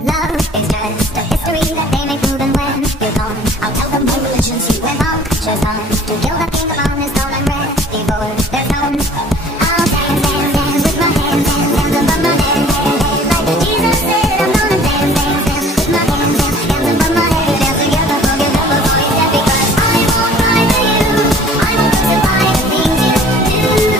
Love is just a history that they may prove, and when you're gone, I'll tell them more religions you went on. Just on to kill the